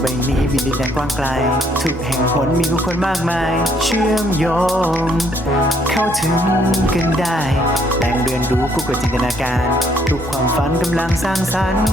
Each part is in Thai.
ใบนี้มีดินแดนกว้างไกล ทุกแห่งหนมีผู้คนมากมาย เชื่อมโยง เข้าถึงกันได้แหล่งเรียนรู้คู่กับจินตนาการ ทุกความฝันกำลังสร้างสรรค์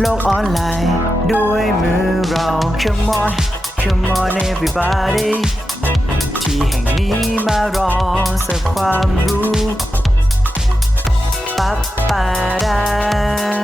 โลกออนไลน์ ด้วยมือเรา Come on Come on everybody ที่แห่งนี้มารอเสิร์ฟความรู้ปัปปาดา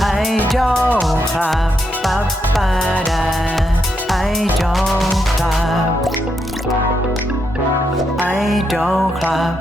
ไอดอลครับ ปัปปาดาไอดอลครับไอดอลครับ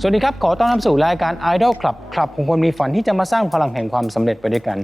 สวัสดีครับ ขอต้อนรับสู่รายการ Idol Club คลับของคนมีฝันที่จะมาสร้างพลังแห่งความสำเร็จไปด้วยกัน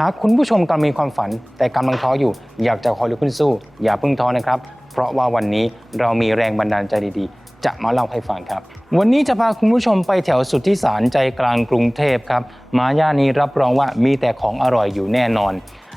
หากคุณผู้ชมกำลังมีความฝัน แต่กำลังท้ออยู่ อยากจะคอยลุกขึ้นสู้ อย่าเพิ่งท้อนะครับ เพราะว่าวันนี้เรามีแรงบันดาลใจดีๆ จะมาเล่าให้ฟังครับ วันนี้จะพาคุณผู้ชมไปแถวสุดที่สารใจกลางกรุงเทพครับ มาย่านนี้รับรองว่ามีแต่ของอร่อยอยู่แน่นอน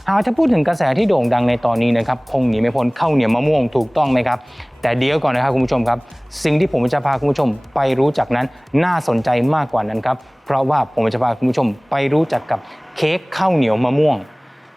หากจะพูดถึงกระแสที่โด่งดังในตอนนี้นะครับคงหนีไม่พ้นข้าวเหนียวมะม่วงถูกต้องไหมครับ แต่เดี๋ยวก่อนนะครับคุณผู้ชมครับ สิ่งที่ผมจะพาคุณผู้ชมไปรู้จักนั้นน่าสนใจมากกว่านั้นครับ เพราะว่าผมจะพาคุณผู้ชมไปรู้จักกับเค้กข้าวเหนียวมะม่วง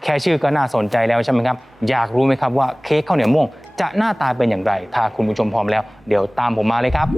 แค่ชื่อก็น่าสนใจแล้วใช่ไหมครับ อยากรู้ไหมครับว่าเค้กข้าวเหนียวมะม่วง จะหน้าตาเป็นอย่างไร ถ้าคุณผู้ชมพร้อมแล้ว เดี๋ยวตามผมมาเลยครับ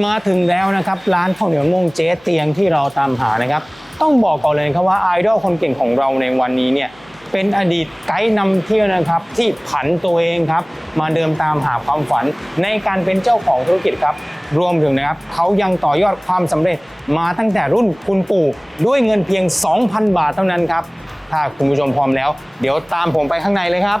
ถึงแล้วนะครับ ร้านข้าวเหนียวม่วงเจ๊เตียงที่เราตามหานะครับ ต้องบอกก่อนเลยครับว่าไอดอลคนเก่งของเราในวันนี้เนี่ยเป็นอดีตไกด์นำเที่ยวนะครับ ที่ผันตัวเองครับ มาเดิมตามหาความฝัน ในการเป็นเจ้าของธุรกิจครับ รวมถึงนะครับเขายังต่อยอดความสำเร็จมาตั้งแต่รุ่นคุณปู่ด้วยเงินเพียง 2,000 บาทเท่านั้นครับถ้าคุณผู้ชมพร้อมแล้ว เดี๋ยวตามผมไปข้างในเลยครับ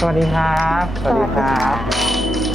สวัสดีครับสวัสดีครับ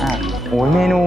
อะโอ้ยเมนู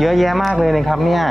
เยอะแยะมากเลยนะครับเนี่ย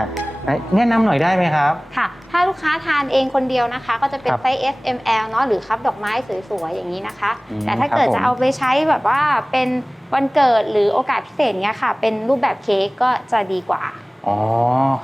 ไหนแนะนำหน่อยได้ไหมครับ ค่ะ ถ้าลูกค้าทานเองคนเดียวนะคะ ก็จะเป็นครับไซส์ S M L เนาะหรือคัพดอกไม้สวยๆอย่างนี้นะคะ อืมแต่ถ้าเกิดครับผม จะเอาไปใช้แบบว่าเป็นวันเกิดหรือโอกาสพิเศษเนี้ยค่ะ เป็นรูปแบบเค้กก็จะดีกว่า อ๋อ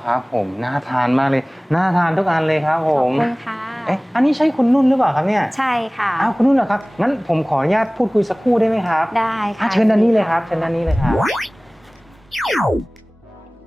ครับผมน่าทานมากเลยน่าทานทุกอันเลยครับผขอบมคุณค่ะ เอ๊ะอันนี้ใช่คุณนุ่นหรือเปล่าครับเนี่ยใช่ค่ะ อ้าวคุณนุ่นเหรอครับงั้นผมขออนุญาตพูดคุยสักครู่ได้ไหมครับได้อะค่ะเชิญด้านนี้เลยครับเชิญด้านนี้เลยครับ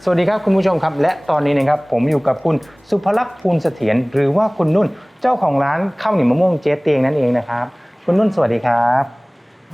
สวัสดีครับคุณผู้ชมครับ และตอนนี้นะครับผมอยู่กับคุณสุภลักษณ์ภูลเสถียรหรือว่าคุณนุ่นเจ้าของร้านข้าวเหนียวมะม่วงเจ๊เตียงนั่นเองนะครับ คุณนุ่นสวัสดีครับ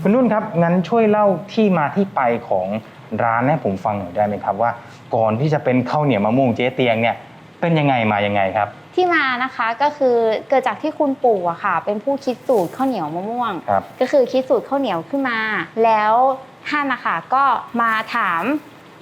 คุณนุ่นครับงั้นช่วยเล่าที่มาที่ไปของร้านให้ผมฟังหน่อยได้ไหมครับว่า ก่อนที่จะเป็นข้าวเหนียวมะม่วงเจ๊เตียงเนี่ยเป็นยังไงมายังไงครับ ที่มานะคะก็คือเกิดจากที่คุณปู่อะค่ะ เป็นผู้คิดสูตรข้าวเหนียวมะม่วง ครับก็คือคิดสูตรข้าวเหนียวขึ้นมา แล้วท่านนะคะก็มาถาม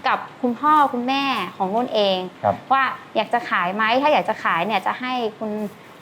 กับคุณพ่อคุณแม่ของนุ่นเอง ครับ ว่าอยากจะขายไหมถ้าอยากจะขายเนี่ยจะให้คุณ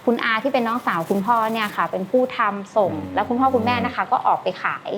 คุณอาที่เป็นน้องสาวคุณพ่อเนี่ยค่ะ เป็นผู้ทำส่ง อืมแล้วคุณพ่อคุณแม่นะคะ ก็ออกไปขาย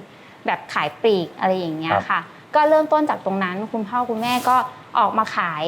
แบบขายปลีกอะไรอย่างเงี้ยครับ ค่ะ ก็เริ่มต้นจากตรงนั้น คุณพ่อคุณแม่ก็ ออกมาขาย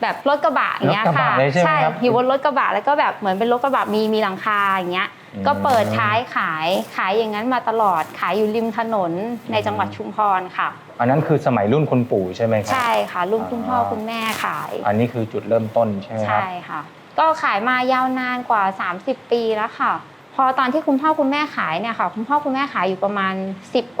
แบบรถกระบะอย่างเงี้ยรถกระค่ะบะเลยใช่ไหมครับอยู่บนรถกระบะแล้วก็แบบเหมือนเป็นรถกระบะมีมีหลังคาอย่างเงี้ย อืม ก็เปิดท้ายขายขายอย่างนั้นมาตลอดขายอยู่ริมถนนในจังหวัดชุมพรค่ะ อันนั้นคือสมัยรุ่นคุณปู่ใช่ไหมครับ ใช่ค่ะรุ่นคุณพ่ออ่าคุณแม่ขาย อันนี้คือจุดเริ่มต้นใช่ไหมครับ ใช่ค่ะ ก็ขายมายาวนานกว่า 30 ปีแล้วค่ะพ อตอนที่คุณพ่อคุณแม่ขายเนี่ยค่ะ คุณพ่อคุณแม่ขายอยู่ประมาณ 10 ก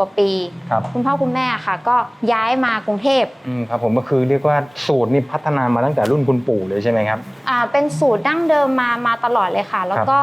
ว่าปีครับคุณพ่อคุณแม่ค่ะ ก็ย้ายมากรุงเทพอืมครับผมก็คือเรียกว่าสูตรนี่พัฒนามาตั้งแต่รุ่นคุณปู่เลยใช่ไหมครับอ่าเป็นสูตรดั้งเดิมมามาตลอดเลยค่ะ แล้วก็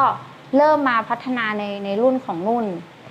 เริ่มมาพัฒนาในในรุ่นของนุ่น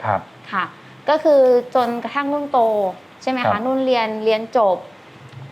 ครับค่ะ ก็คือจนกระทั่งนุ่นโตใช่ไหมครัคะบนุ่นเรียนเรียนจบ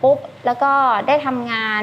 ปุ๊บแล้วก็ได้ทำงาน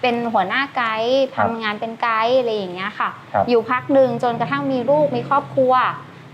เป็นหัวหน้าไกด์ครับทำงานเป็นไกด์อะไรอย่างเงี้ยค่ะครับอยู่พักหนึ่งจนกระทั่งมีลูกมีครอบครัว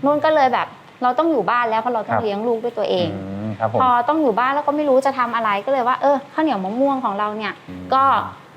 นุ่นก็เลยแบบเราต้องอยู่บ้านแล้วเพราะเราต้อครังบเลี้ยงลูกด้วยตัวเองมครับผมพอต้องอยู่บ้านแล้วก็ไม่รู้จะทำอะไรก็เลยว่าเออข้าวเหนียวมะม่วงของเราเนี่ยอืมก็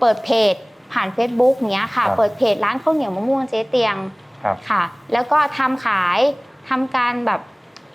เปิดเพจผ่าน Facebook เนี้ยค่ะครับเปิดเพจร้านข้าวเหนียวมะม่วงเจ๊เตียงครับค่ะ แล้วก็ทำขายทำการแบบ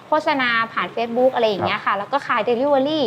โฆษณาผ่าน Facebook อะไรอย่างเงี้ยค่ะ แล้วก็ขาย Delivery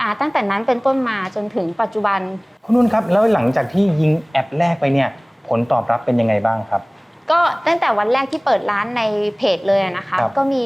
อ่าตั้งแต่นั้นเป็นต้นมาจนถึงปัจจุบัน คุณนุ่นครับ แล้วหลังจากที่ยิงแอดแรกไปเนี่ย ผลตอบรับเป็นยังไงบ้างครับ ก็ตั้งแต่วันแรกที่เปิดร้านในเพจเลยนะคะ ครับก็มี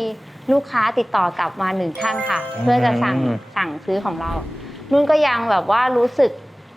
ลูกค้าติดต่อกลับมาหนึ่งท่านค่ะ อืม เพื่อจะสั่งสั่งซื้อของเรานุ่นก็ยังแบบว่ารู้สึก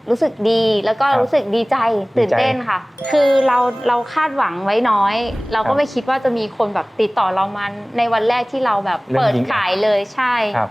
รู้สึกดี แล้วก็รู้สึกดีใจตื่นเต้นค่ะ คือเราเราคาดหวังไว้น้อย เราก็ไม่คิดว่าจะมีคนแบบติดต่อเรามาในวันแรกที่เราแบบเริ่มเปิดยิง ขายเลยใช่ ครับ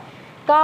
ก็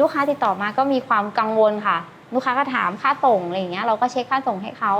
ลูกค้าติดต่อมาก็มีความกังวลค่ะ ลูกค้าก็ถามค่าส่งอะไรอย่างเงี้ยเราก็เช็คค่าส่งให้เขา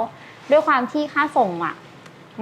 ด้วยความที่ค่าส่งอะ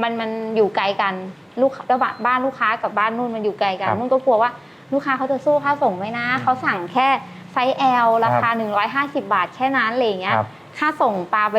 มันมันอยู่ไกลกันลูกระหว่างบ้านลูกค้ากับบ้านนู่นมันอยู่ไกลกันครับนุ่นก็กลัวว่าลูกค้าเขาจะสู้ค่าส่งไหมนะเขาสั่งแค่ไซส์ L ราคา 150 บาทแค่นั้นอะไรอย่างเงี้ยครับค่าส่งปลาไป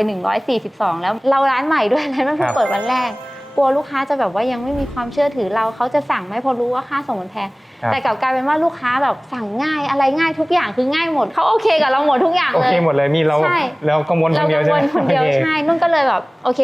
142 แล้วเราร้านใหม่ด้วยร้านมันเพิ่คงรับเปิดวันแรกกลัวลูกค้าจะแบบว่ายังไม่มีความเชื่อถือเราเขาจะสั่งไหมเพอรู้ว่าค่าส่งมันแพง ครับ แต่กลับกลายเป็นว่าลูกค้าแบบสั่งง่ายอะไรง่ายทุกอย่างคือง่ายหมดเขาโอเคกับเราหมดทุกอย่างโอเลยเคหมดเลยมีเราใช่ เรากังวลคเรานเดียวกังใช่ไหมวลคนเดียวโอ ใช่นุ่นก็เลยแบบโอเค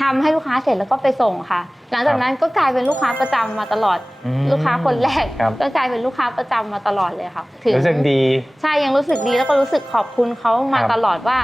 ทำให้ลูกค้าเสร็จแล้วก็ไปส่งค่ะ หลังจากนั้นก็กลายเป็นลูกค้าประจำมาตลอด อืมลูกค้าคนแรก ครับ ก็กลายเป็นลูกค้าประจำมาตลอดเลยค่ะถึงรู้สึกดี ใช่ยังรู้สึกดีแล้วก็รู้สึกขอบคุณเขามาครับตลอดว่า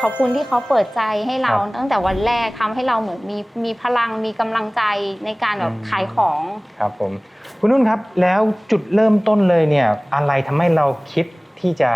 ขอบคุณที่เขาเปิดใจให้เราครับตั้งแต่วันแรกทำให้เราเหมือนมีมีพลังมีกำลังใจในการแบบอืม ขายของ ครับผม คุณนุ่นครับแล้วจุดเริ่มต้นเลยเนี่ยอะไรทำให้เราคิดที่จะ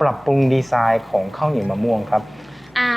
ปรับปรุงดีไซน์ของข้าวเหนียวมะม่วงครับอ่า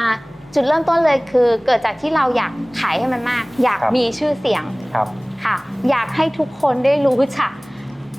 จุดเริ่มต้นเลยคือเกิดจากที่เราอยากขายให้มันมาก อยากครับมีชื่อเสียงครับค่ะ อยากให้ทุกคนได้รู้จัก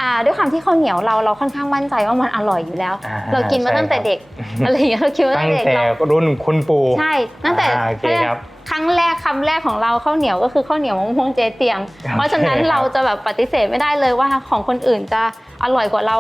อ่าด้วยความที่ข้าวเหนียวเราเราค่อนข้างมั่นใจว่ามันอร่อยอยู่แล้วอ่าเรากินมาตั้งแต่ใช่ครับเด็กอะไรอย่างเงี้ยเราคิดมาตั้ตั้งงแต่เด็กแต่เรารุ่นคุณปู่ใช่ตั้งแต่อ่าโอเคครับ ครั้งแรกคำแรกของเราข้าวเหนียวก็คือข้าวเหนียวมะม่วงเจเตียงโอเคเพราะฉะนั้นครับเราจะแบบปฏิเสธไม่ได้เลยว่าของคนอื่นจะอร่อยกว่าเรา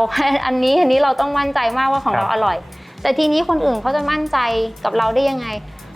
อันนี้อันนี้เราต้องมั่นใจมากว่าของครับเราอร่อย แต่ทีนี้คนอื่นเขาจะมั่นใจกับเราได้ยังไง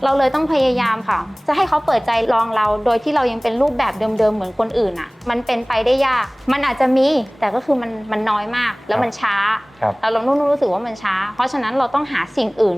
เราเลยต้องพยายามค่ะ จะให้เขาเปิดใจลองเรา โดยที่เรายังเป็นรูปแบบเดิมๆเหมือนคนอื่นอะ มันเป็นไปได้ยาก มันอาจจะมีแต่ก็คือมันมันน้อยมาก แล้วมันช้าครับแต่เรานุ่นรู้สึกว่ามันช้า เพราะฉะนั้นเราต้องหาสิ่งอื่น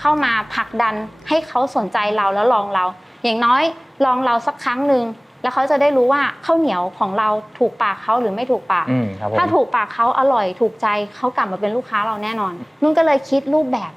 เข้ามาผลักดันให้เขาสนใจเราแล้วลองเรา อย่างน้อยลองเราสักครั้งหนึ่งแล้วเขาจะได้รู้ว่าข้าวเหนียวของเราถูกปากเขาหรือไม่ถูกปาก อืมครับผมถ้าถูกปากเขาอร่อยถูกใจเขากลับมาเป็นลูกค้าเราแน่นอน นุ่นก็เลยคิดรูปแบบ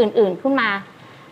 อื่นๆขึ้นมา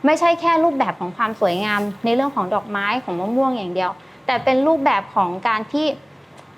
ไม่ใช่แค่รูปแบบของความสวยงาม ในเรื่องของดอกไม้ของมะม่วงอย่างเดียว แต่เป็นรูปแบบของการที่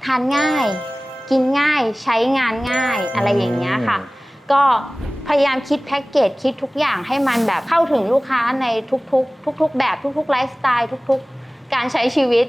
ทานง่าย กินง่ายใช้งานง่ายอะไรอย่างเงี้ยค่ะ ก็พยายามคิดแพ็กเกจคิดทุกอย่างให้มันแบบเข้าถึงลูกค้าในทุกๆ ทุก ๆ แบบทุกๆไลฟ์สไตล์ทุก ๆ การใช้ชีวิต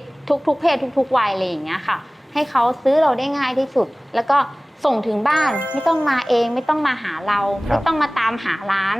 ทุก ๆ เพศทุก ๆ วัยอะไรอย่างเงี้ยค่ะ ให้เขาซื้อเราได้ง่ายที่สุด แล้วก็ส่งถึงบ้านไม่ต้องมาเองไม่ต้องมาหาเรา ไม่ต้องมาตามหาร้าน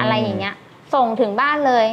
อะไรอย่างเงี้ย ส่งถึงบ้านเลย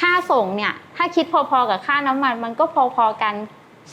ค่าส่งเนี่ย ถ้าคิดพอๆกับค่าน้ำมัน มันก็พอๆกัน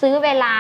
ซื้อเวลา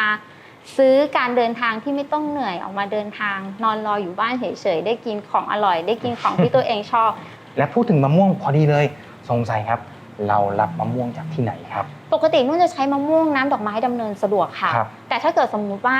ซื้อการเดินทางที่ไม่ต้องเหนื่อยออกมาเดินทาง นอนรออยู่บ้านเฉยๆได้กินของอร่อย ได้กินของที่ตัวเองชอบ และพูดถึงมะม่วงพอดีเลยสงสัยครับ เรารับมะม่วงจากที่ไหนครับ ปกตินุ่นจะใช้มะม่วงน้ำดอกไม้ดำเนินสะดวกค่ะ ครับแต่ถ้าเกิดสมมุติว่า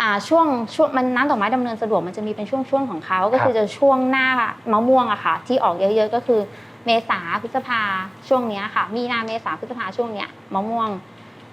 อ่าช่วงช่วงมันน้ำดอกไม้ดำเนินสะดวกมันจะมีเป็นช่วงๆของเขาก็คือจะช่วงหน้ามะม่วงอะค่ะ ที่ออกเยอะๆก็คือเมษาพฤษภาช่วงเนี้ยค่ะ มีนาเมษาพฤษภาช่วงเนี้ยมะม่วง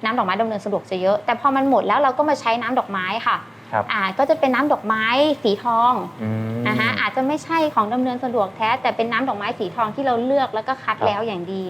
น้ำดอกไม้ดำเนินสะดวกจะเยอะ แต่พอมันหมดแล้วเราก็มาใช้น้ำดอกไม้ค่ะครับอ่าก็จะเป็นน้ำดอกไม้สีทองอืมนะคะอาจจะไม่ใช่ของดำเนินสะดวกแท้ แต่เป็นน้ำดอกไม้สีทองที่เราเลือกแล้วก็คัดครับแล้วอย่างดี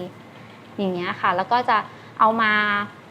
อย่างเงี้ยค่ะ แล้วก็จะเอามา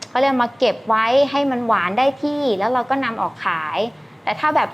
เขาเรียกมาเก็บไว้ให้มันหวานได้ที่แล้วเราก็นำออกขาย แต่ถ้าแบบ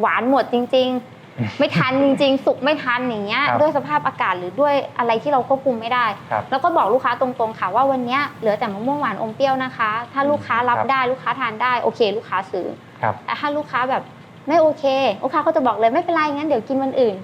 หวานหมดจริง ๆ ไม่ทันจริงๆ สุกไม่ทันอย่างเงี้ยครับด้วยสภาพอากาศหรือด้วยอะไรที่เราควบคุมไม่ได้ ครับแล้วก็บอกลูกค้าตรงๆค่ะว่าวันเนี้ยเหลือแต่มะม่วงหวานอมเปรี้ยวนะคะ ถ้าลูกค้ารับครับได้ลูกค้าทานได้โอเค ลูกค้าซื้อครับ แต่ถ้าลูกค้าแบบไม่โอเคลูกค้าก็จะบอกเลยไม่เป็นไรงั้นเดี๋ยวกินวันอื่น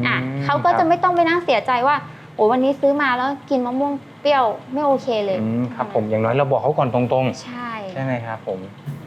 มอะเขาก็จะครับไม่ต้องไปนั่งเสียใจว่าโอ้วันนี้ซื้อมาแล้วกินมะม่วงเปรี้ยวไม่โอเคเลย อืมครับผมอย่างน้อยเราบอกเขาก่อนตรงๆใช่ใช่ไหมครับผม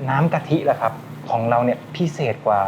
น้ำกะทิล่ะครับ ของเราเนี่ยพิเศษกว่า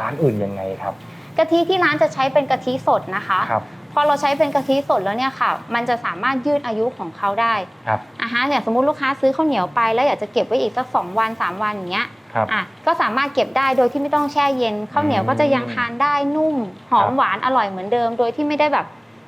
ร้านอื่นยังไงครับ กะทิที่ร้านจะใช้เป็นกะทิสดนะคะ ครับ พอเราใช้เป็นกะทิสดแล้วเนี่ยค่ะ มันจะสามารถยืดอายุของเขาได้ครับ อะฮะอย่างสมมติลูกค้าซื้อข้าวเหนียวไปแล้วอยากจะเก็บไว้อีกสักสองวันสามวันอย่างเงี้ย ครับ อะก็สามารถเก็บได้โดยที่ไม่ต้องแช่เย็นข้าวเหนียวก็จะยังทานได้นุ่ม หอครัมบหวานอร่อยเหมือนเดิม โดยที่ไม่ได้แบบ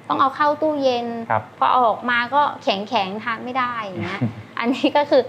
ต้องเอาเข้าตู้เย็นครับพอเอาออกมาก็แข็งแข็งๆทานไม่ได้อย่างเงี้ย อันนี้ก็คือ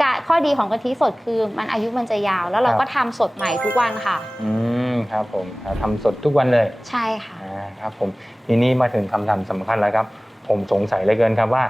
กะข้อดีของกะทิสดคือมันอายุมันจะยาว แล้วเราครับ ก็ทำสดใหม่ทุกวันค่ะ อืม ครับผมอ่าทำสดทุกวันเลยใช่ค่ะ อ่าครับผมทีนี้มาถึงคำถามสำคัญแล้วครับ ผมสงสัยเหลือเกินครับว่า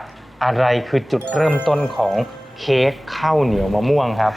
อะไรคือจุดเริ่มต้นของเค้กข้าวเหนียวมะม่วงครับ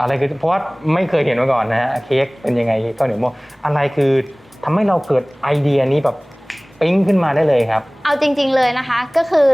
อะไรคือเพราะว่าไม่เคยเห็นมาก่อนนะฮะเค้กเป็นยังไงข้าวเหนียวมะม่วงอะไรคือทำให้เราเกิดไอเดียนี้แบบปิ๊งขึ้นมาได้เลยครับ เอาจริง ๆเลยนะคะ ก็คือ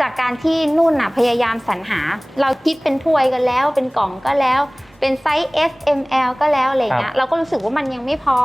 จากการที่นุ่นน่ะพยายามสรรหา เราคิดเป็นถ้วยกันแล้วเป็นกล่องก็แล้ว เป็นไซส์ S M L ก็แล้วอะไรเงี้ครัยบเราก็รู้สึกว่ามันยังไม่พอ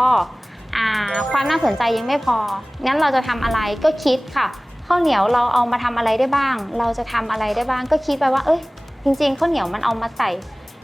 อ่าความน่าสนใจยังไม่พอ งั้นเราจะทำอะไรก็คิดค่ะข้าวเหนียวเราเอามาทำอะไรได้บ้าง เราจะทำอะไรได้บ้าง ก็คิดไปว่า เอ้ยจริงๆข้าวเหนียวมันเอามาใส่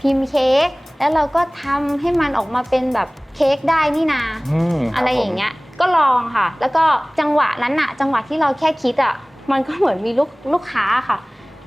พิมพ์เค้กแล้วเราก็ทำให้มันออกมาเป็นแบบเค้กได้นี่นามคบอะไรอย่างเงี้ย ก็ลองค่ะ แล้วก็จังหวะนั้นน่ะ จังหวะที่เราแค่คิดอะมันก็เหมือนมีลูกลูกค้าค่ะ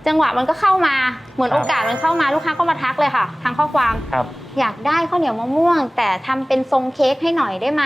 จังหวะมันก็เข้ามาเหมือนโอกาสมันเข้ามาลูกค้าก็มาทักเลยค่ะ ทางข้อความครับอยากได้ข้าวเหนียวมะม่วง แต่ทำเป็นทรงเค้กให้หน่อยได้ไหม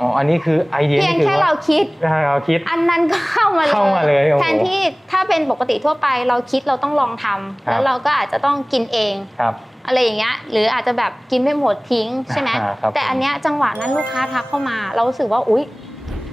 อ๋ออันนี้คือไอเดียเพียงนี่คือแค่ว่าเราคิดเราคิด อันนั้นก็เข้ามาเลยเข้ามาเลยโอ้โหแทนที่ถ้าเป็นปกติทั่วไปเราคิดเราต้องลองทำครับ แล้วเราก็อาจจะต้องกินเอง ครับ อะไรอย่างเงี้ยหรืออาจจะแบบกินไม่หมดทิ้งใช่ไหมอ่าครับแต่อันเนี้ยจังหวะนั้นลูกค้าทักเข้ามา เรารู้สึกว่าอุ๊ย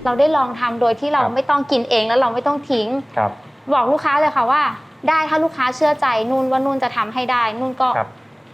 เราได้ลองทำโดยที่เราครับ ไม่ต้องกินเองแล้วเราไม่ต้องทิ้ง ครับ บอกลูกค้าเลยค่ะว่า ได้ถ้าลูกค้าเชื่อใจนุ่นว่านุ่นจะทำให้ได้นุ่นก็ครับ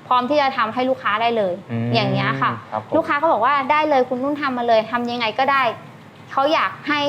พร้อมที่จะทำให้ลูกค้าได้เลยมอย่างเงี้ยค่ะ รับผมลูกค้าก็บอกว่าได้เลยคุณนุ่นทำมาเลยทำยังไงก็ได้เขาอยากให้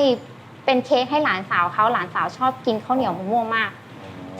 เป็นเค้กให้หลานสาวเขาหลานสาวชอบกินข้าวเหนียวมะม่วงมาก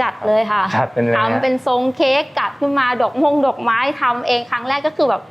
จัดเลยค่ะ จัดเป็นเลยฮะทำเป็นทรงเค้กกัดขึ้นมาดอกมงดอกไม้ทำเองครั้งแรกก็คือแบบ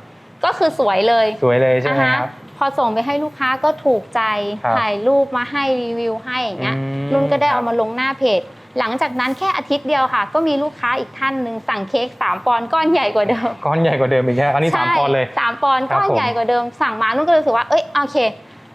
ก็คือสวยเลยสวยเลยใช่ไหมอ่าฮะครับพอส่งไปให้ลูกค้าก็ถูกใจครับถ่ายรูปมาให้รีวิวให้อย่างเงี้ยอืม นุ่นก็ได้เอาครับมาลงหน้าเพจ หลังจากนั้นแค่อาทิตย์เดียวค่ะ ก็มีลูกค้าอีกท่านหนึ่งสั่งเค้กสามปอนด์ก้อนใหญ่กว่าเดิมก้อนใหญ่กว่าเดิมอีกแล้วอันนี้สามใช่ปอนด์เลยสามปอนด์ครับก้อนผมใหญ่กว่าเดิมสั่งมานุ่นก็เลยรู้สึกว่าเอ้ยโอเค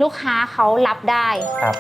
ลูกค้าเขารับได้ครับ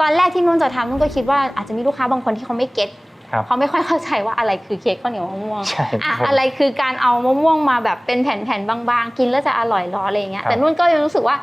ตอนแรกที่นุ่นจะทำนุ่นก็คิดว่าอาจจะมีลูกค้าบางคนที่เขาไม่เก็ตครับเขาไม่ค่อยเข้าใจว่าอะไรคือเค้กข้าวเหนียวมะม่วงใช่อะครับอะไรคือการเอามะม่วงมาแบบเป็นแผ่นๆบางๆ กินแล้วจะอร่อยหรออะไรอย่างเงี้ยครับแต่นุ่นก็ยังรู้สึกว่า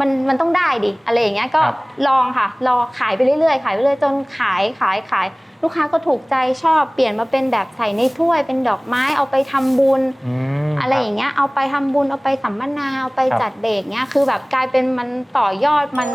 มันมันต้องได้ดิอะไรอย่างเงี้ยก็ครับ ลองค่ะรอขายไปเรื่อยๆขายไปเรื่อยจนขายขายขาย ลูกค้าก็ถูกใจชอบเปลี่ยนมาเป็นแบบใส่ในถ้วยเป็นดอกไม้เอาไปทำบุญมอะไรอย่างเงี้ยเอาไปทำบุญเอาไปสัมมนาเอาไปครับจัดเบรกเงี้ยคือแบบกลายเป็นมันต่อยอดมัน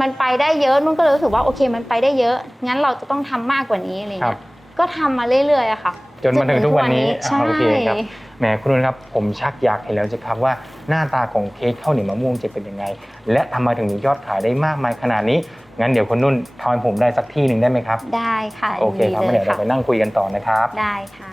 มันไปได้เยอะนุ่นก็เลยรู้สึกว่าโอเคมันไปได้เยอะ งั้นเราจะต้องทำมากกว่านี้อะไรครัเงี้บ ยก็ทำมาเรื่อยๆอะค่ะ จนมาถึงทุกวันนี้ใช่อ่าโอเคครับแหมคุณนุ่นครับผมชักอยากเห็นแล้วจะครับว่าหน้าตาของเค้กข้าวเหนียวมะม่วงจะเป็นยังไง และทำไมถึงมียอดขายได้มากมายขนาดนี้ งั้นเดี๋ยวคุณนุ่นทอยผมได้สักที่หนึ่งได้ไหมครับ ได้ค่ะโอเคครับยินงั้นดีเดี๋ยวลเราไปนั่งคุยกันต่อนะครับ ได้ค่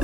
ะ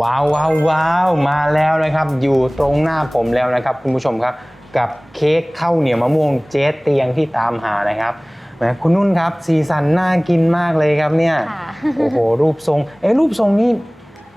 ว้าวว้าวว้าวมาแล้วนะครับ อยู่ตรงหน้าผมแล้วนะครับ คุณผู้ชมครับ กับเค้กข้าวเหนียวมะม่วงเจ๊เตียงที่ตามหานะครับแหมคุณนุ่นครับ สีสันน่ากินมากเลยครับเนี่ยค่ะ โอ้โหรูปทรงเอ้รูปทรงนี่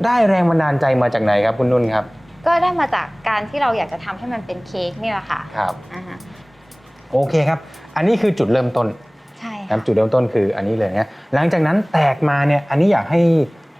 ได้แรงบันดาลใจมาจากไหนครับคุณนุ่นครับก็ได้มาจากการที่เราอยากจะทำให้มันเป็นเค้กนี่แหละค่ะครับ อ่าฮะโอเคครับ อันนี้คือจุดเริ่มต้นใช่นะคค่ะ รับจุดเริ่มต้นคืออันนี้เลยนะหลังจากนั้นแตกมาเนี่ยอันนี้อยากให้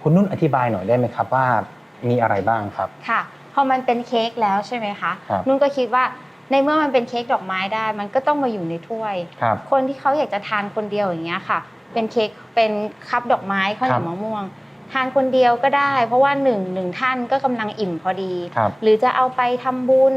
คุณนุ่นอธิบายหน่อยได้ไหมครับว่ามีอะไรบ้างครับ ค่ะพอมันเป็นเค้กแล้วใช่ไหมคะ ครับนุ่นก็คิดว่าในเมื่อมันเป็นเค้กดอกไม้ได้ มันก็ต้องมาอยู่ในถ้วย ครับคนที่เขาอยากจะทานคนเดียวอย่างเงี้ยค่ะ เป็นเค้กเป็นคัพดอกไม้ข้าวเหนียวมะม่วง ทานคนเดียวก็ได้ เพราะว่าหนึ่งหนึ่งท่านก็กำลังอิ่มพอดี ครับ หรือจะเอาไปทำบุญ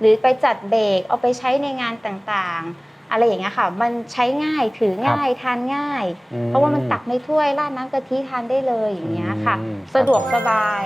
หรือไปจัดเบรกเอาไปใช้ในงานต่างๆ อะไรอย่างเงี้ยค่ะ มันใช้ง่ายถือง่ายทานง่ายอืเพราะว่ามันตักในถ้วยราดน้ำกะทิทานได้เลยอย่างเงี้ยค่ะ อืม สะดวกครับผมสบาย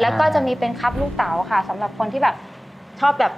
แล้วก็จะมีเป็นคัพลูกเต๋าค่ะสำหรับคนที่แบบชอบแบบ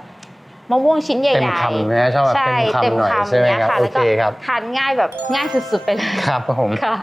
มะม่วงชิ้นใหญ่ๆเต็มคำนะชอบแบบใช่เต็มคำหน่อยใช่ไหมเนี้ยครับค่ะโอแล้วเคก็ครับทานง่ายแบบง่ายสุดๆไปเลยครับผมค่ะ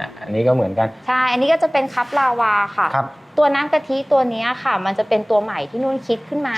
อะอันนี้ก็เหมือนกันใช่ อันนี้ก็จะเป็นคัพลาวาค่ะ ครับ ตัวน้ำกะทิตัวเนี้ยค่ะ มันจะเป็นตัวใหม่ที่นุ่นคิดขึ้นมา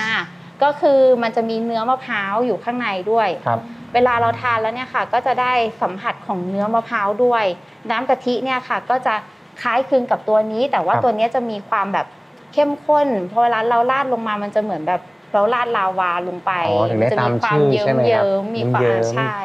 ก็คือมันจะมีเนื้อมะพร้าวอยู่ข้างในด้วย ครับ เวลาเราทานแล้วเนี่ยค่ะ ก็จะได้สัมผัสของเนื้อมะพร้าวด้วย น้ำกะทิเนี่ยค่ะ ก็จะคล้ายคลึงกับตัวนี้ แต่ว่าครับ ตัวเนี้ยจะมีความแบบเข้มข้นพอเวลาเราราดลงมามันจะเหมือนแบบเราราดลาวาลงไปอ๋อถึงได้จะมีความตามชื่อเยิ้ใช่มไหมครับเยิ้มๆมีความเยิ้มๆ ใช่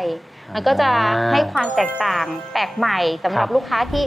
มันก็จะอ่าให้ความแตกต่างแปลกใหม่สำหรับครับ ลูกค้าที่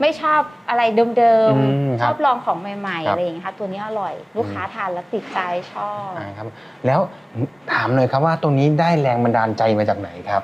ไม่ชอบอะไรเดิมอืมๆ คชรับอบลองของใหม่ครัๆบอะไรอย่างเงี้ยค่ะตัวนี้อร่อย ลูกค้าทานแล้วติดใจชอบ อ่าครับ แล้วถามหน่อยครับว่าตรงนี้ได้แรงบันดาลใจมาจากไหนครับ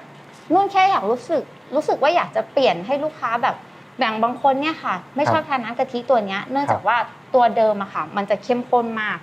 นุ่นแค่อยากรู้สึกรู้สึกว่าอยากจะเปลี่ยนให้ลูกค้าแบบแบ่งบางคนเนี่ยค่ะ ไม่ชอบทานน้ำกะทิตัวเนี้ยเนื่องจากว่าตัวเดิมอะค่ะ มันจะเข้มข้นมาก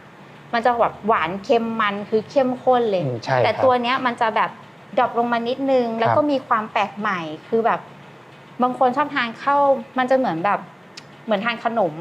มันจะแบบหวานเค็มมันคือเข้มข้นเลย อืมใช่แต่ครับ ตัวเนี้ยมันจะแบบดรอปลงมานิดนึง แล้วก็มีความแปลกใหม่คือแบบ บางคนชอบทานเข้ามันจะเหมือนแบบ เหมือนทานขนม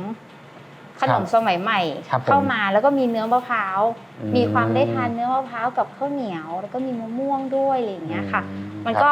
ขนมสมัยใหม่ ครับผมเข้ามาแล้วก็มีเนื้อมะพร้าวอืม มีความได้ทานเนื้อมะพร้าวกับข้าวเหนียว แล้วก็มีมะม่วงด้วยอะไรอย่างเงี้ยค่ะอืมันครับก็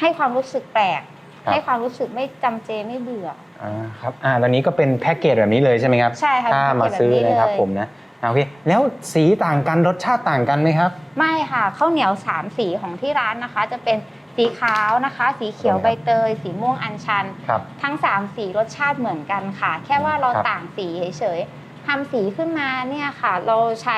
ให้ความรู้สึกแปลก ครับ ให้ความรู้สึกไม่จำเจไม่เบื่อ อ่าครับอ่าตอนนี้ก็เป็นแพ็กเกจแบบนี้เลยใช่ไหมครับใช่ค่ะถ้าเป็นมาแพ็กเกจซื้อแบบนี้นะครับเลยผมนะอ่าโอเคแล้วสีต่างกันรสชาติต่างกันไหมครับ ไม่ค่ะข้าวเหนียวสามสีของที่ร้านนะคะ จะเป็น สีขาวนะคะ สีเขียวครับใบเตย สีม่วงอัญชัน ครับ ทั้ง 3 สีรสชาติเหมือนกันค่ะ แค่ว่าเราครับ ต่างสีเฉยๆทำสีขึ้นมาเนี่ยค่ะ เราใช้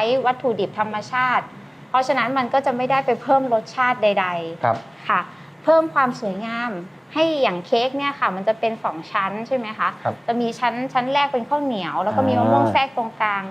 วัตถุดิบธรรมชาติ เพราะฉะนั้นมันก็จะไม่ได้ไปเพิ่มรสชาติใดๆครับค่ะ เพิ่มความสวยงาม ให้อย่างเค้กเนี่ยค่ะ มันจะเป็น2ชั้นใช่ไหมคะ ครับจะมีชั้นชั้นแรกเป็นข้าวเหนียว แล้วก็มีอ่ามมะม่วงแทรกตรงกลาง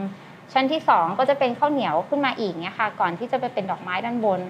ชั้นที่2ก็จะเป็นข้าวเหนียวขึ้นมาอีกเนี่ยค่ะ ก่อนที่จะไปเป็นดอกไม้ด้านบน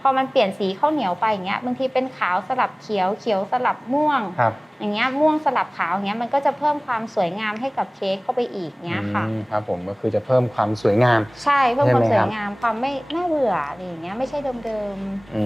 พอมันเปลี่ยนสีข้าวเหนียวไปอย่างเงี้ยบางทีเป็นขาวสลับเขียวเขียวสลับม่วง ครับอย่างเงี้ยม่วงสลับขาวอย่างเงี้ยมันก็จะเพิ่มความสวยงามให้กับเค้กเข้าไปอีกเงี้ยค่ะ อืมครับผมก็คือจะเพิ่มความสวยงาม ใช่เพิ่มความใช่สไหมวครัยบงามความไม่น่าเบื่ออะไรอย่างเงี้ยไม่ใช่เดิมอื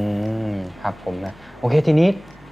มครับผมนะโอเคทีนี้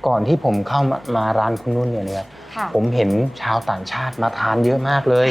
ก่อนที่ผมเข้ามามาร้านคุณนุ่นเนี่ยนะครับๆค่ะผมเห็นชาวต่างชาติมาทานเยอะมากเลย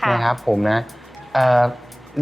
ค่ะ นะครับผมนะเอ่อ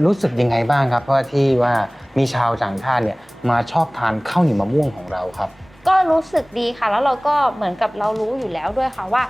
รู้สึกยังไงบ้างครับเพราะว่าที่ว่ามีชาวต่างชาติเนี่ยมาชอบทานข้าวเหนียวมะม่วงของเราครับ ก็รู้สึกดีค่ะ แล้วเราก็เหมือนกับเรารู้อยู่แล้วด้วยค่ะว่า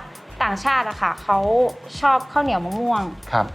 ต่างชาติอะค่ะเขาชอบข้าวเหนียวมะม่วง ครับ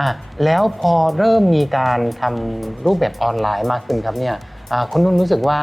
อะแล้วพอเริ่มมีการทำรูปแบบออนไลน์มากขึ้นครับเนี่ยอ่าคุณนุ่นรู้สึกว่า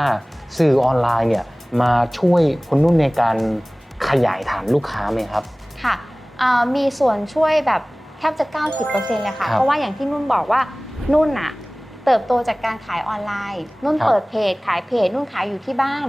สื่อออนไลน์เนี่ยมาช่วยคุณนุ่นในการขยายฐานลูกค้าไหมครับ ค่ะเอ่อมีส่วนช่วยแบบ แทบจะ 90%เลยค่ะ ครับเพราะว่าอย่างที่นุ่นบอกว่านุ่นอะเติบโตจากการขายออนไลน์ นุ่นครับ เปิดเพจ ขายเพจ นุ่นขายอยู่ที่บ้าน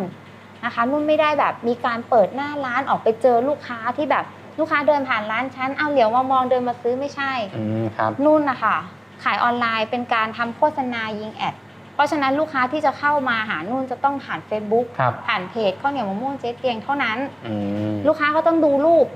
นะคะ นุ่นไม่ได้แบบมีการเปิดหน้าร้านออกไปเจอลูกค้าที่แบบลูกค้าเดินผ่านร้านฉันเอาเหลียวมามองเดินมาซื้อไม่ใช่ อืมครับ นุ่นนะคะขายออนไลน์เป็นการทำโฆษณายิงแอด เพราะฉะนั้นลูกค้าที่จะเข้ามาหานุ่นจะต้องผ่าน Facebook ครับ ผ่านเพจข้าวเหนียวมะม่วงเจ๊เตียงเท่านั้น อืม ลูกค้าก็ต้องดูรูป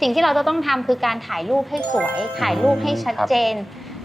สิ่งที่เราจะต้องทำคือการถ่ายรูปให้สวย ถ่ายรูปให้ชัดเจน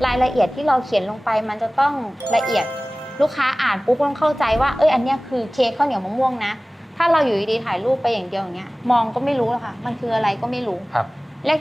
รายละเอียดที่เราเขียนลงไป มันจะต้องละเอียดลูกค้าอ่านปุ๊บต้องเข้าใจว่าเอ้ยอันเนี้ยคือเค้กข้าวเหนียวมะม่วงนะ ถ้าเราอยู่ดีๆถ่ายรูปไปอย่างเดียวอย่างเงี้ยมองก็ไม่รู้หรอกค่ะ มันคืออะไรก็ไม่รู้ครับ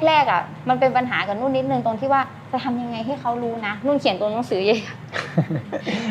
แรกๆอะมันเป็นปัญหากับนุ่นนิดนึงตรงที่ว่าจะทำยังไงให้เขารู้นะนุ่นเขียนตัวหนังสือใหญ่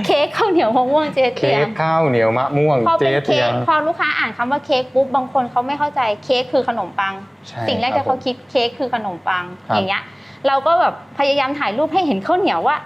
เค้กข้าวเหนียวมะม่วงเจ๊เค้เตียกงข้าวเหนียวมะม่วงพอเจ๊เป็นเตีเค้ยกงพอลูกค้าอ่านคำว่าเค้กปุ๊บบางคนเขาไม่เข้าใจเค้กคือขนมปังใช่สิ่งแรกคบที่เขาผมคิดเค้กคือขนมปังครับอย่างเงี้ยเราก็แบบพยายามถ่ายรูปให้เห็นข้าวเหนียวว่า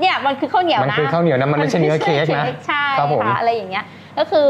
เนี่ยมันคือข้าวเหนียวมันนะคือข้าวเหนียวนะมันไม่ใช่เนื้อเค้กนะใช่ครับผมค่ะอะไรอย่างเงี้ยก็คือ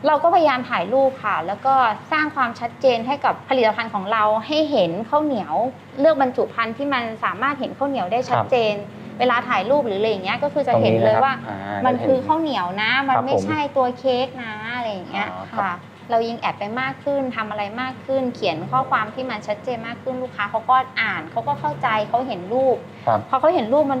เราก็พยายามถ่ายรูปค่ะ แล้วก็สร้างความชัดเจนให้กับผลิตภัณฑ์ของเราให้เห็นข้าวเหนียว เลือกบรรจุภัณฑ์ที่มันสามารถเห็นข้าวเหนียวได้ชัดเจน เวลาถ่ายรูปหรืออะไรอย่างเงี้ยก็คือจะเห็นเลยว่าตรงมันได้คือเห็ข้าวเหนียวนะ มันครับไม่ผมใช่ตัวเค้กนะอะไรอย่างเงี้ยอ๋อครับค่ะ เรายิงแอดไปมากขึ้นทำอะไรมากขึ้น เขียนข้อความที่มันชัดเจนมากขึ้นลูกค้าเขาก็อ่านเขาก็เข้าใจเขาเห็นรูปครับพอเขาเห็นรูปมัน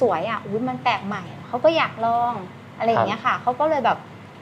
สวยอะอุ้ยมันแปลกใหม่เขาก็อยากลองอะไรอย่างเงี้ยค่ะเขาก็เลยแบบ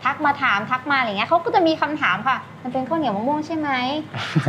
ทักมาถามทักมาอะไรอย่างเงี้ยเขาก็จะมีคำถามค่ะ มันเป็นข้าวเหนียวมะม่วงใช่ไหม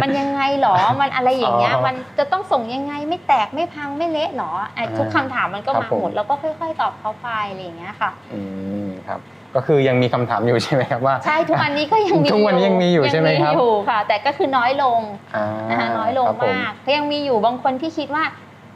มันยังไงหรอมันอะไรอย่างเงี้ยอ๋อมันจะต้องส่งยังไงไม่แตกไม่พังไม่เละหรอไอ้ทุกคำถามมันก็ครับมาผม หมดแล้วก็ค่อย ๆ ตอบเขาไปอะไรอย่างเงี้ยค่ะ อืมครับ ก็คือยังมีคำถามอยู่ใช่ไหมครับว่า ใช่ทุกวันนี้ก็ยังมีทุกวันนี้ยังมีอยู่ใช่ไหมครับ ยังอยู่ค่ะ แต่ก็คือน้อยลงอ่านะคะน้อยลงครับผมากก็ยังมีอยู่บางคนที่คิดว่า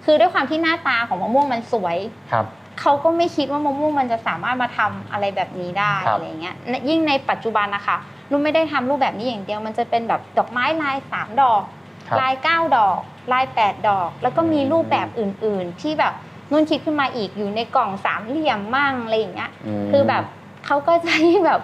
คือด้วยความที่หน้าตาของมะม่วงมันสวย ครับ เขาก็ไม่คิดว่ามะม่วงมันจะสามารถมาทำอะไรแบบนี้ได้ครับ อะไรเงี้ยยิ่งในปัจจุบันนะคะนุ่นไม่ได้ทำรูปแบบนี้อย่างเดียว มันจะเป็นแบบดอกไม้ลายสามดอก ครับ ลายเก้าดอก ลายแปดดอก แล้วก็มีรูปแบบอื่น ๆ ที่แบบนุ่นคิดขึ้นมาอีกอยู่ในกล่องสามเหลี่ยมมั่งอะไรอย่างเงี้ย มคือแบบเขาก็จะยิ่งแบบ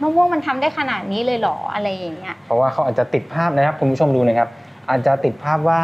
มะม่วงมันทำได้ขนาดนี้เลยเหรออะไรอย่างเงี้ย เพราะว่าเขาอาจจะติดภาพนะครับคุณผู้ชมดูนะครับ อาจจะติดภาพว่า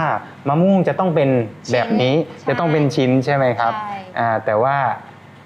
มะม่วงจะต้องเป็นแบบนี้ใช่จะต้องเป็นชิ้นใช่ไหมครับใช่ อ่าแต่ว่า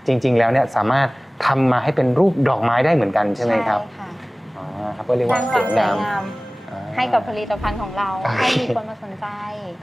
จริงๆแล้วเนี่ยสามารถทำมาให้เป็นรูปดอกไม้ได้เหมือนกันใช่ไหมครับค่ะอ๋อครับก็เรียกสว่าร้างคสวามวยสวยงามงาม อ่า ให้กับผลิตภัณฑ์ของเรา โอเค ให้มีคนมาสนใจ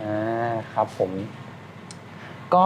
อ่าครับผมก็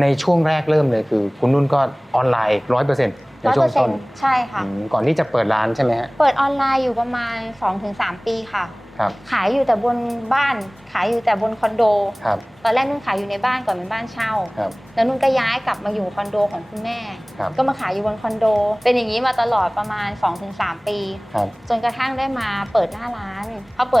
ในช่วงแรกเริ่มเลยคือ คุณนุ่นก็ออนไลน์ร้อยเปอร์เซ็นต์ในร้อยช่เปวองร์เซ็ต้นนต์ใช่ค่ะ อืมก่อนที่จะเปิดร้านใช่ไหมฮะ เปิดออนไลน์อยู่ประมาณ 2-3 ปีค่ะ ครับ ขายอยู่แต่บนบ้าน ขายอยู่แต่บนคอนโด ครับ ตอนแรกนุ่นขายอยู่ในบ้านก่อนเป็นบ้านเช่า ครับ แล้วนุ่นก็ย้ายกลับมาอยู่คอนโดของคุณแม่ ครับ ก็มาขายอยู่บนคอนโด เป็นอย่างนี้มาตลอดประมาณ 2-3 ปี ครับ จนกระทั่งได้มาเปิดหน้าร้านพอเปิ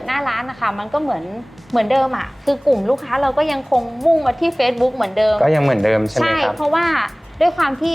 ดหน้าร้านนะคะ มันก็เหมือนเหมือนเดิมอะคือกลุ่มลูกค้าเราก็ยังคงมุ่งมาที่ Facebook เหมือนเดิม ก็ยังเหมือนเดิมใช่ไหมครับ เพราะว่าด้วยความที่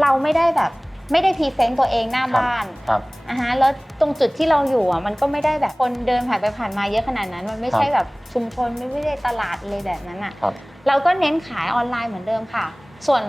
เราไม่ได้แบบ ไม่ได้พรีเซนต์ตัวเองหน้าครับบ้านครับอะฮะแล้วตรงจุดที่เราอยู่อะมันก็ไม่ได้แบบคนเดินผ่านไปผ่านมาเยอะขนาดนั้น มันไม่ใช่ครับแบบชุมชนไม่ได้ตลาดเลยแบบนั้นอะครับเราก็เน้นขายออนไลน์เหมือนเดิมค่ะ ส่วน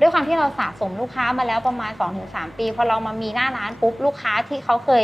ด้วยความที่เราสะสมลูกค้ามาแล้วประมาณ 2-3 ปีพอเรามามีหน้าร้านปุ๊บลูกค้าที่เขาเคย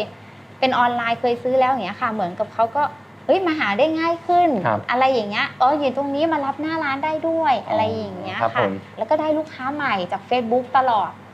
เป็นออนไลน์เคยซื้อแล้วอย่างเงี้ยค่ะ เหมือนกับเขาก็เฮ้ยมาหาได้ง่ายขึ้นครับอะไรอย่างเงี้ยอ๋ออยู่ตรงนี้มารับหน้าร้านได้ด้วยอะไรอย่างเงี้ยครับผค่ะมแล้วก็ได้ลูกค้าใหม่จาก Facebook ตลอดอืม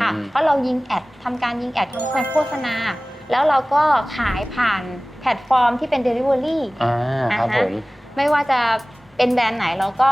ค่ะ เพราะเรายิงแอดทำการยิงแอดทำการโฆษณา แล้วเราก็ขายผ่านแพลตฟอร์มที่เป็น Delivery อ่าครับอ่าฮะผมไม่ว่าจะเป็นแบรนด์ไหนเราก็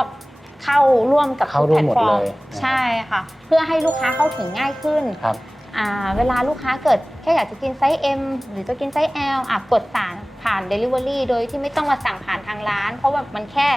เข้าร่วมกับเข้าทุกร่วแพมลหมตดฟอร์มเลยใช่ค่ะ เพื่อให้ลูกค้าเข้าถึงง่ายขึ้นครับอ่าเวลาลูกค้าเกิดแค่อยากจะกินไซส์ M หรือจะกินไซส์ L อะกดสั่งผ่าน Delivery โดยที่ไม่ต้องมาสั่งผ่านทางร้าน เพราะว่ามันแค่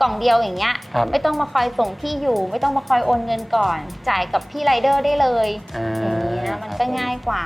กล่องเดียวอย่างเงี้ยครับไม่ต้องมาคอยส่งที่อยู่ ไม่ต้องมาคอยโอนเงินก่อน จ่ายกับพี่ไรเดอร์ได้เลยอ่าอย่างนี้นะมันก็ง่ายกว่า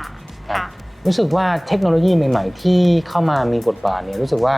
ครับ ค่ะ รู้สึกว่าเทคโนโลยีใหม่ ๆ ที่เข้ามามีบทบาทเนี่ยรู้สึกว่า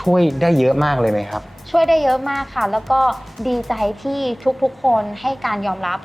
ช่วยได้เยอะมากเลยไหมครับ ช่วยได้เยอะมากค่ะ แล้วก็ดีใจที่ทุกๆ คนให้การยอมรับ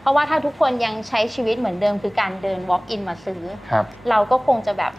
เพราะว่าถ้าทุกคนยังใช้ชีวิตเหมือนเดิมคือการเดิน walk in มาซื้อ ครับ เราก็คงจะแบบ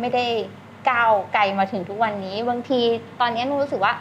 ไม่ได้ก้าวไกลมาถึงทุกวันนี้ บางทีตอนนี้หนูรู้สึกว่า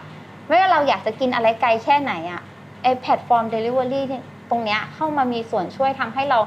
ไม่ว่าเราอยากจะกินอะไรไกลแค่ไหนอะไอแพลตฟอร์ม Delivery เนี่ยตรงเนี้ยเข้ามามีส่วนช่วยทำให้เรา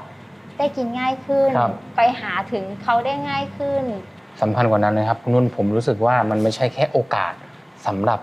ได้กินง่ายขึ้น ครับ ไปหาถึงเขาได้ง่ายขึ้น สำคัญกว่านั้นนะครับคุณนุ่นผมรู้สึกว่ามันไม่ใช่แค่โอกาสสำหรับ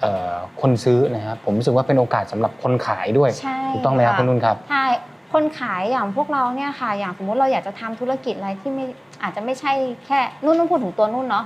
เอ่อคนซื้อนะครับผมรู้สึกว่าเป็นโอกาสสำหรับคนขายด้วยใช่ถูกต้องไหมครับะคุณนุ่นครับ ใช่คนขายอย่างพวกเราเนี่ยค่ะ อย่างสมมุติเราอยากจะทำธุรกิจอะไรที่ไม่อาจจะไม่ใช่แค่นุ่นนุ่นพูดถึงตัวนุ่นเนาะ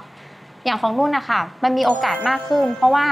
อย่างของนุ่นนะคะมันมีโอกาสมากขึ้น เพราะว่า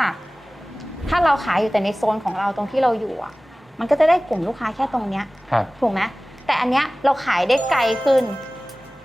ถ้าเราขายอยู่แต่ในโซนของเราตรงที่เราอยู่อะ มันก็จะได้กลุ่มลูกค้าแค่ตรงเนี้ยครับ ถูกไหมแต่อันเนี้ยเราขายได้ไกลขึ้น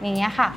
อย่างเงี้ยค่ะ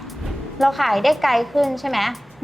เราขายได้ไกลขึ้นใช่ไหม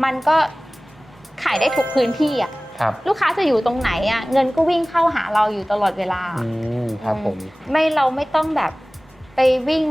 มันก็ขายได้ทุกพื้นที่อะครับ ลูกค้าจะอยู่ตรงไหนอะเงินก็วิ่งเข้าหาเราอยู่ตลอดเวลา อืม ครับผม ไม่เราไม่ต้องแบบไปวิ่ง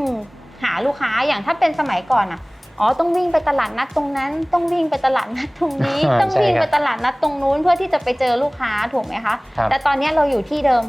หาลูกค้าอย่างถ้าเป็นสมัยก่อนอะ อ๋อต้องวิ่งไปตลาดนัดตรงนั้น ต้องวิ่งไปตลาดนัดตรงนี้อ่าต้องใช่วิ่งคไปรับตลาดนัดตรงนู้นเพื่อที่จะไปเจอลูกค้าถูกไหมคะครับแต่ตอนนี้เราอยู่ที่เดิม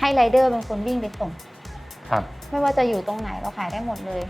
ให้ไรเดอร์เป็นคนวิ่งไปส่งครับ ไม่ว่าจะอยู่ตรงไหนเราขายได้หมดเลย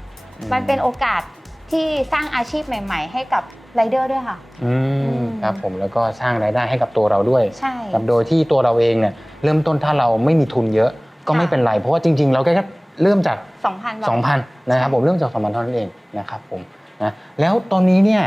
มันเป็นโอกาสที่สร้างอาชีพใหม่ ๆ ให้กับไรเดอร์ด้วยค่ะ อือืมมครับผมแล้วก็สร้างรายได้ให้กับตัวเราด้วยใช่ครับโดยที่ตัวเราเองเนี่ยเริ่มต้นถ้าเราไม่มีทุนเยอะก็ไม่ค่ะเป็นไร เพราะว่าจริง ๆ เราแค่เริ่มจากสองพันบาท2,000นะครับผมเริ่มจาก2,000เท่านั้นเองนะครับผม นะแล้วตอนนี้เนี่ย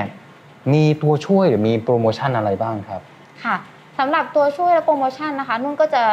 มีตัวช่วยหรือมีโปรโมชั่นอะไรบ้างครับค่ะสำหรับตัวช่วยและโปรโมชั่นนะคะ นุ่นก็จะ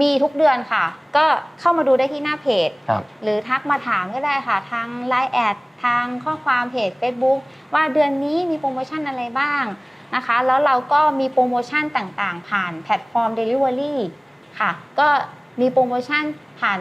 มีทุกเดือนค่ะ ก็เข้ามาดูได้ที่หน้าเพจ ครับ หรือทักมาถามก็ได้ค่ะทาง Line แอดทางข้อความเพจ Facebook ว่าเดือนนี้มีโปรโมชั่นอะไรบ้างนะคะ แล้วเราก็มีโปรโมชั่นต่างๆ ผ่านแพลตฟอร์ม Delivery ค่ะ ก็มีโปรโมชั่นผ่าน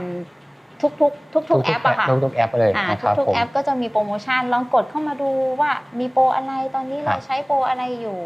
ทุกๆทุกๆแอปอะค่ะทุกๆแอปเลยอ่านะครับทุกผๆม แอปก็จะมีโปรโมชั่นลองกดเข้ามาดูว่ามีโปรอะไรตอนนี้ครัเราบ ใช้โปรอะไรอยู่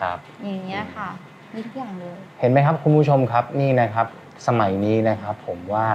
ครับ อย่างเงี้ยค่ะมีทุกอย่างเลย เห็นไหมครับคุณผู้ชมครับนี่นะครับสมัยนี้นะครับผมว่า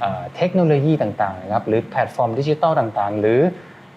เอ่อเทคโนโลยีต่างๆนะครับหรือแพลตฟอร์มดิจิทัลต่างๆ หรือ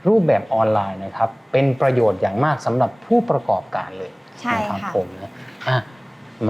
รูปแบบออนไลน์นะครับเป็นประโยชน์อย่างมากสำหรับผู้ประกอบการเลยใช่นะครับค่ะ ผมนะอะ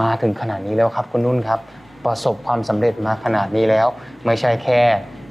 มาถึงขนาดนี้แล้วครับคุณนุ่นครับ ประสบความสำเร็จมาขนาดนี้แล้ว ไม่ใช่แค่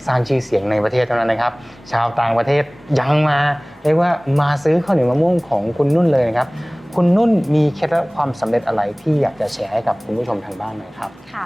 สร้างชื่อเสียงในประเทศเท่านั้นนะครับ ชาวต่างประเทศยังมาเรียกว่ามาซื้อข้าวเหนียวมะม่วงของคุณนุ่นเลยนะครับ คุณนุ่นมีเคล็ดลับความสำเร็จอะไรที่อยากจะแชร์ให้กับคุณผู้ชมทางบ้านหน่อยครับค่ะ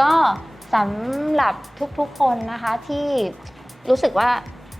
ก็สำหรับทุกๆคนนะคะที่รู้สึกว่า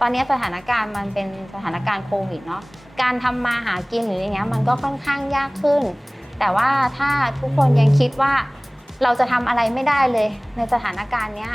ตอนนี้สถานการณ์มันเป็นสถานการณ์โควิดเนาะการทำมาหากินหรืออย่างเงี้ยมันก็ค่อนข้างยากขึ้น แต่ว่าถ้าทุกคนยังคิดว่า เราจะทำอะไรไม่ได้เลย ในสถานการณ์เนี้ย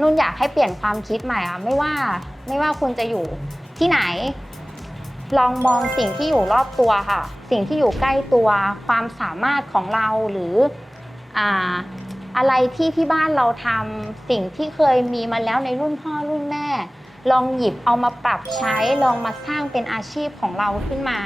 นุ่นอยากให้เปลี่ยนความคิดใหม่อะไม่ว่าไม่ว่าคุณจะอยู่ที่ไหน ลองมองสิ่งที่อยู่รอบตัวค่ะ สิ่งที่อยู่ใกล้ตัวความสามารถของเราหรืออ่าอะไรที่ที่บ้านเราทำสิ่งที่เคยมีมาแล้วในรุ่นพ่อรุ่นแม่ ลองหยิบเอามาปรับใช้ลองมาสร้างเป็นอาชีพของเราขึ้นมา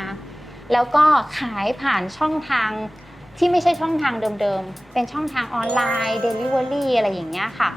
แล้วก็ขายผ่านช่องทาง ที่ไม่ใช่ช่องทางเดิมๆ เป็นช่องทางออนไลน์ Delivery อะไรอย่างเงี้ยค่ะ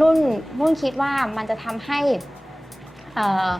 นุ่นนุ่นคิดว่ามันจะทำให้เอ่อ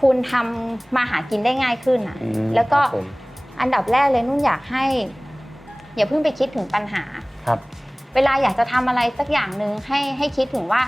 คุณทำมาหากินได้ง่ายขึ้นอะอืมแล้วก็ครับผมอันดับแรกเลยนุ่นอยากให้ อย่าเพิ่งไปคิดถึงปัญหาครับ เวลาอยากจะทำอะไรสักอย่างหนึ่งให้ให้คิดถึงว่า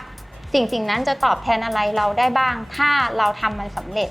สิ่งสิ่งนั้นจะตอบแทนอะไรเราได้บ้าง ถ้าเราทำมันสำเร็จ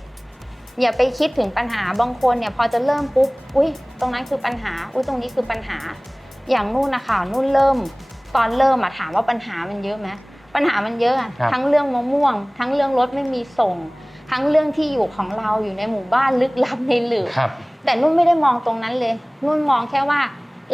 อย่าไปคิดถึงปัญหาบางคนเนี่ยพอจะเริ่มปุ๊บอุ้ยตรงนั้นคือปัญหาอุ้ยตรงนี้คือปัญหา อย่างนู่นนะคะนู่นเริ่ม ตอนเริ่มอะถามว่าปัญหามันเยอะไหมปัญหามันเยอะอะครับทั้งเรื่องมะม่วง ทั้งเรื่องรถไม่มีส่ง ทั้งเรื่องที่อยู่ของเราอยู่ในหมู่บ้านลึกลับในหลืบครับแต่นุ่นไม่ได้มองตรงนั้นเลย นุ่นมองแค่ว่า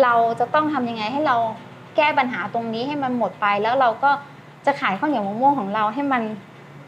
เราจะต้องทำยังไงให้เราแก้ปัญหาตรงนี้ให้มันหมดไปแล้วเราก็จะขายข้าวเหนียวมะม่วงของเราให้มัน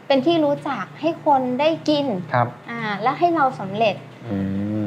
เป็นที่รู้จักให้คนได้กินครับอ่าและให้เราสำเร็จ อื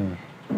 ม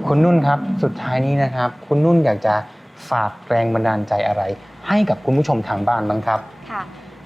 คุณนุ่นครับสุดท้ายนี้นะครับ คุณนุ่นอยากจะฝากแรงบันดาลใจอะไร ให้กับคุณผู้ชมทางบ้านบ้างครับ ค่ะ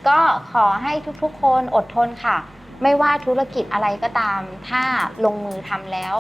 ก็ขอให้ทุกๆ คนอดทนค่ะ ไม่ว่าธุรกิจอะไรก็ตาม ถ้าลงมือทำแล้ว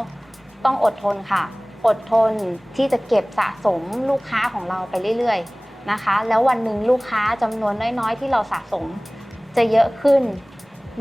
ต้องอดทนค่ะ อดทนที่จะเก็บสะสมลูกค้าของเราไปเรื่อยๆนะคะ แล้ววันหนึ่งลูกค้าจำนวนน้อยๆ ที่เราสะสม จะเยอะขึ้น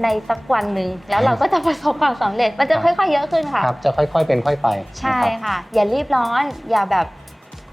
ในสักวันหนึ่งแล้วเราก็จะประสบความสำเร็จ มันจะค่อยๆ เยอะขึ้นค่ะครับจะค่อยๆเป็นค่อยไป ใช่นะครับค่ะ อย่ารีบร้อน อย่าแบบ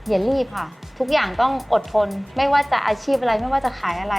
อย่ารีบค่ะ ทุกอย่างต้องอดทน ไม่ว่าจะอาชีพอะไรไม่ว่าจะขายอะไร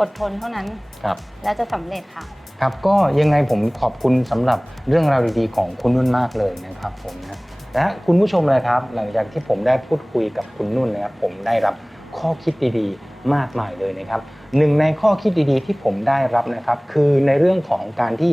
อดทนเท่านั้นครับแล้วจะสำเร็จค่ะครับก็ยังไงผมขอบคุณสำหรับเรื่องราวดีๆของคุณนุ่นมากเลยนะครับผมนะและคุณผู้ชมเลยครับ หลังจากที่ผมได้พูดคุยกับคุณนุ่นนะครับผมได้รับข้อคิดดีๆ มากมายเลยนะครับ หนึ่งในข้อคิดดีๆ ที่ผมได้รับนะครับ คือในเรื่องของการที่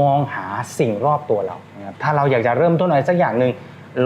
มองหาสิ่งรอบตัวเรานะครับถ้าเราอยากจะเริ่มต้นอะไรสักอย่างหนึ่ง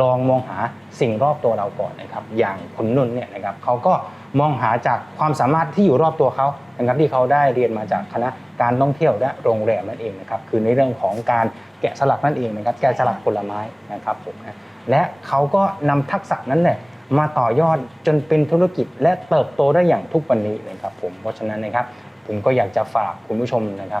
ลองมองหาสิ่งรอบตัวเราก่อนนะครับ อย่างคุณนุ่นเนี่ยนะครับเขาก็มองหาจากความสามารถที่อยู่รอบตัวเขานะครับที่เขาได้เรียนมาจากคณะการท่องเที่ยวและโรงแรมนั่นเองนะครับคือในเรื่องของการแกะสลักนั่นเองนะครับแกะสลักผลไม้นะครับผมนะและเขาก็นำทักษะนั้นแหละ มาต่อยอดจนเป็นธุรกิจและเติบโตได้อย่างทุกวันนี้นะครับผมเพราะฉะนั้นนะครับผมก็อยากจะฝากคุณผู้ชมนะครั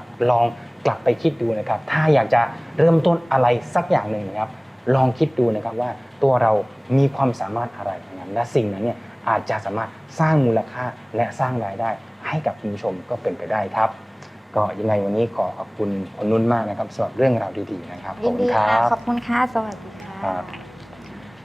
บ ลองกลับไปคิดดูนะครับ ถ้าอยากจะเริ่มต้นอะไรสักอย่างหนึ่งนะครับ ลองคิดดูนะครับว่าตัวเรามีความสามารถอะไรนะครับและสิ่งนั้นเนี่ยอาจจะสามารถสร้างมูลค่าและสร้างรายได้ ให้กับคุณผู้ชมก็เป็นไปได้ครับ ก็ยังไงวันนี้ขอขอบคุณคุณนุ่นมากนะครับสำหรับเรื่องราวดีๆนะครับยินดีขอบณค่ะรับขอบคุณค่ะ สวัสดีค่ะ ครับ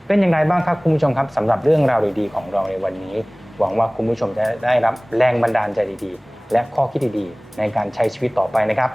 เป็นอย่างไรบ้างครับคุณผู้ชมครับสำหรับเรื่องราวดีๆของเราในวันนี้ หวังว่าคุณผู้ชมจะได้รับแรงบันดาลใจดีๆ และข้อคิดดีๆ ในการใช้ชีวิตต่อไปนะครับ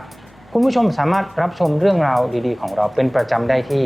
คุณผู้ชมสามารถรับชมเรื่องราวดีๆ ของเราเป็นประจำได้ที่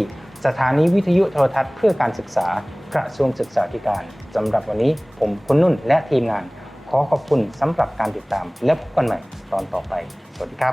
สถานีวิทยุโทรทัศน์เพื่อการศึกษากระทรวงศึกษาธิการสำหรับวันนี้ผมคุณนุ่นและทีมงาน ขอขอบคุณสำหรับการติดตาม และพบกันใหม่ตอนต่อไป สวัสดีครั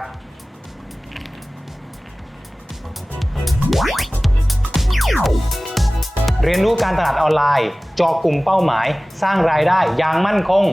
บ เรียนรู้การตลาดออนไลน์ จอกลุ่มเป้าหมาย สร้างรายได้อย่างมั่นคง